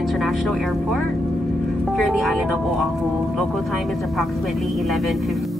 International Airport here in the island of Oahu. Local time is approximately 11.50.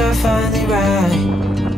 are finally right.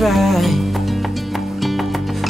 right.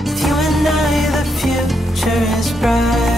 With you and I, the future is bright.